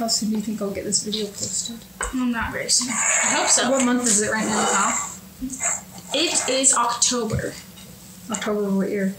How soon do you think I'll get this video posted? I'm not very soon. I hope so. What month is it right now, Kyle? It is October October of what year?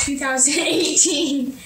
2018.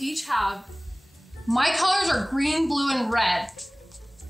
Each have. My colors are green, blue, and red.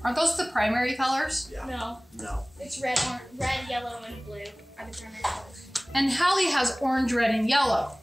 Aren't those the primary colors? Yeah. No, No. it's red, or- red, yellow, and blue are the primary colors. And Hallie has orange, red, and yellow.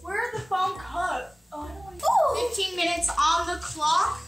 Where are the phone cut? Oh, I don't want 15 minutes on the clock.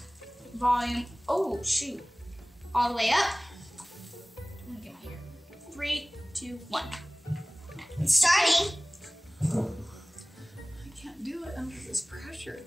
Volume. Oh, shoot. All the way up. Let me get my hair. Three, two, one. Starting. I can't do it under this pressure.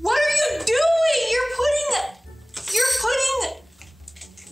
What are you doing? You're putting. You're putting.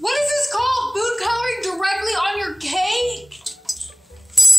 What is this called? Food coloring directly on your cake?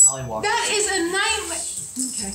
Hallie walked. That is a nightmare. Okay.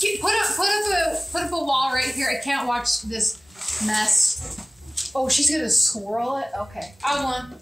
Get, put up, put up a, put up a wall right here. I can't watch this mess. Oh, she's gonna swirl it. Okay, I won.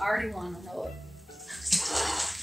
I already won. I know it.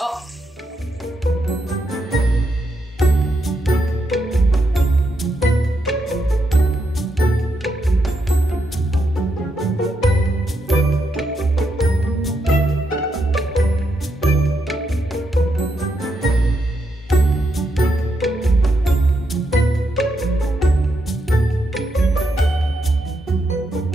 Oh.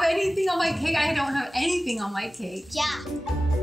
Have anything on my cake. I don't have anything on my cake. Yeah.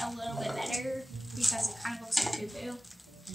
It a little bit better because it kind of looks like poo poo.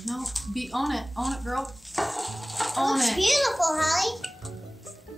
No, be on it. On it, girl. It On looks it. beautiful, Hallie.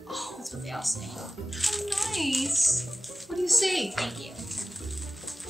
Oh, That's what they all say. How nice. What do you say? Thank you.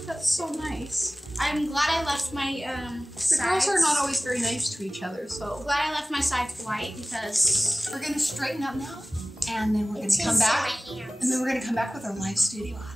That's so nice. I'm glad I left my um. The girls are not always very nice to each other, so Glad I left my sides white because we're gonna straighten up now, and then we're gonna come back. And then we're gonna come back with our live studio audience.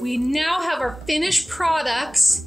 We now have our finished products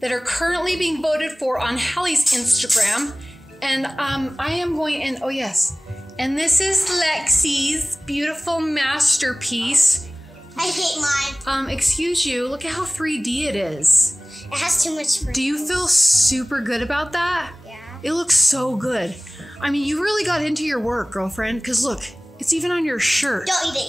that are currently being voted for on Hallie's Instagram. And um, I am going in, oh yes. And this is Lexi's beautiful masterpiece. I hate mine. Um, excuse you, look at how 3D it is. It has too much fruit. Do you feel super good about that? Yeah. It looks so good. I mean, you really got into your work, girlfriend, because look, it's even on your shirt. Don't eat it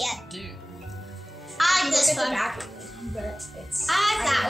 yet. Dude. I like this one. back, but it's. I like that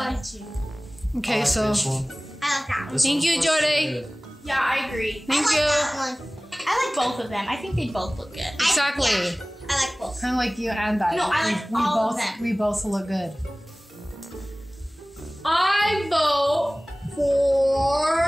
one. Okay, I like so this one. I like that one. This Thank you, more Jody. good. Yeah, I agree. thank I like you. that one. I like both of them. I think they both look good. I- Exactly. yeah, I like both. Kind of like you and I. No, I like we, we all of both, them. We both look good. I vote for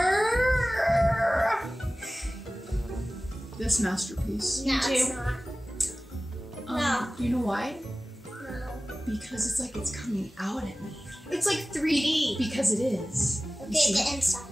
this masterpiece. No, too. it's not. Um, No. Do you know why? No. Because it's like it's coming out at me. It's like 3D. Because it is. Okay, the inside.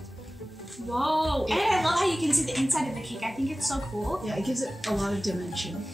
Whoa! And I love how you can see the inside of the cake. I think it's so cool. Yeah, it gives it a lot of dimension.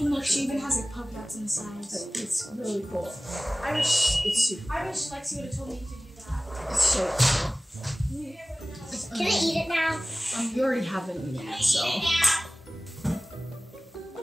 And look, she even has like polka dots on the sides. It's really cool. I wish it's super. I wish Lexi would have told me to do that. It's so cool. Can I eat it now? Um, you already have an eaten it, so.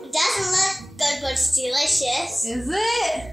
It doesn't look good, but it's delicious. Is it?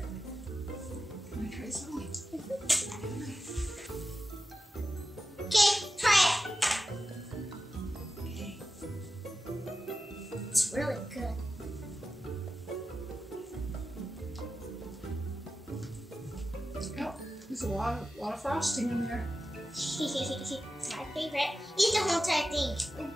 Oh, there's a lot of, lot of frosting in there. My favorite. Eat the whole entire thing.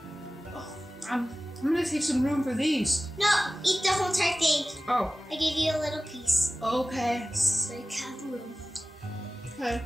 Um, I'm gonna save some room for these. No, eat the whole entire thing. Oh, I gave you a little piece. okay. So you have room. Okay.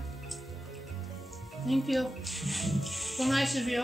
Thank you. So nice of you.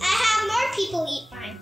I have more people eat mine.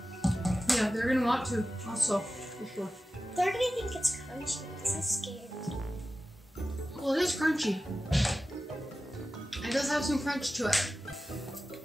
Yeah, they're gonna want to also, for sure. They're gonna think it's crunchy. I'm so scared. Well, it is crunchy. It does have some crunch to it.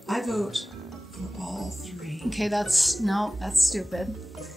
I vote for all three. Okay, that's no, that's stupid.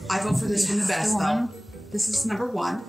I vote for this one the best one. though. This is number one.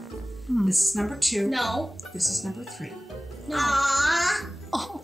Hmm. This is number two. No. This is number three. Aww. Oh,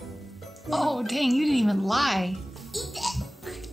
oh, dang! You didn't even lie. Eat that.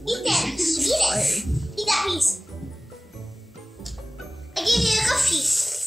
Eat that. Eat it. Eat that piece. I gave you a piece.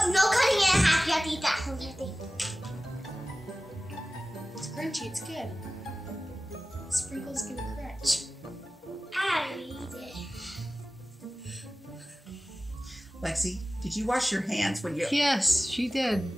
No, no cutting it in half. You have to eat that whole thing. It's crunchy. It's good. Sprinkles give it crunch. I eat it. Lexi, did you wash your hands when you? Yes, she did.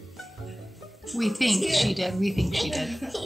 We think she did. We think she did.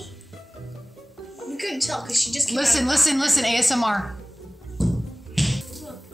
We couldn't tell because she just came Listen, out listen, listen. ASMR. Look.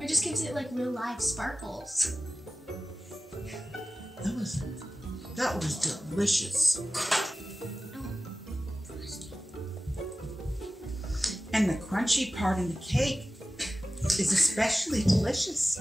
It just gives it like real life sparkles. That was that was delicious. And the crunchy part in the cake is especially delicious.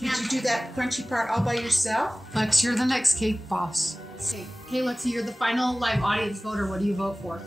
Did you do that crunchy part all by yourself? Lex, you're the next cake boss. Okay, okay, Lexi, you're the final live audience voter. What do you vote for?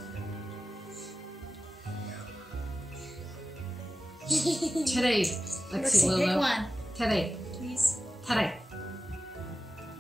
Today, Lexi Lexi, pick Lulu. one, Today, please. today.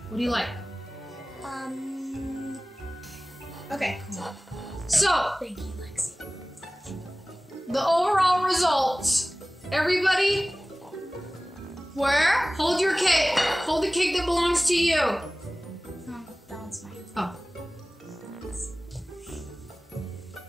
What do you like? Um, Okay. So, Thank you, Lexi. the overall results. Everybody, Where? hold your cake. Hold the cake that belongs to you. Oh, that one's mine. Oh.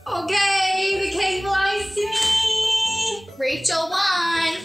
Okay, the cake belongs to me. Rachel won.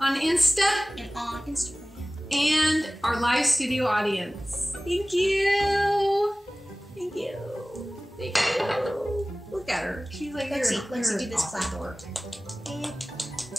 On Insta And on Instagram. And our live studio audience. Thank you. Thank you. Thank you. Look at her. She's like, Lexi, you're- Lexi, you're do this awesome. clap.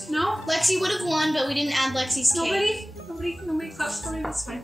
No? Lexi would have won, but we didn't add Lexi's cake. Nobody? Nobody, nobody claps for me. That's fine.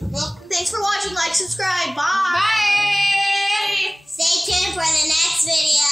Well, thanks for watching. Like, subscribe. Bye. Bye. stay tuned for the next video.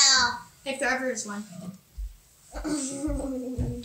If there ever is one.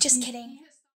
Just kidding.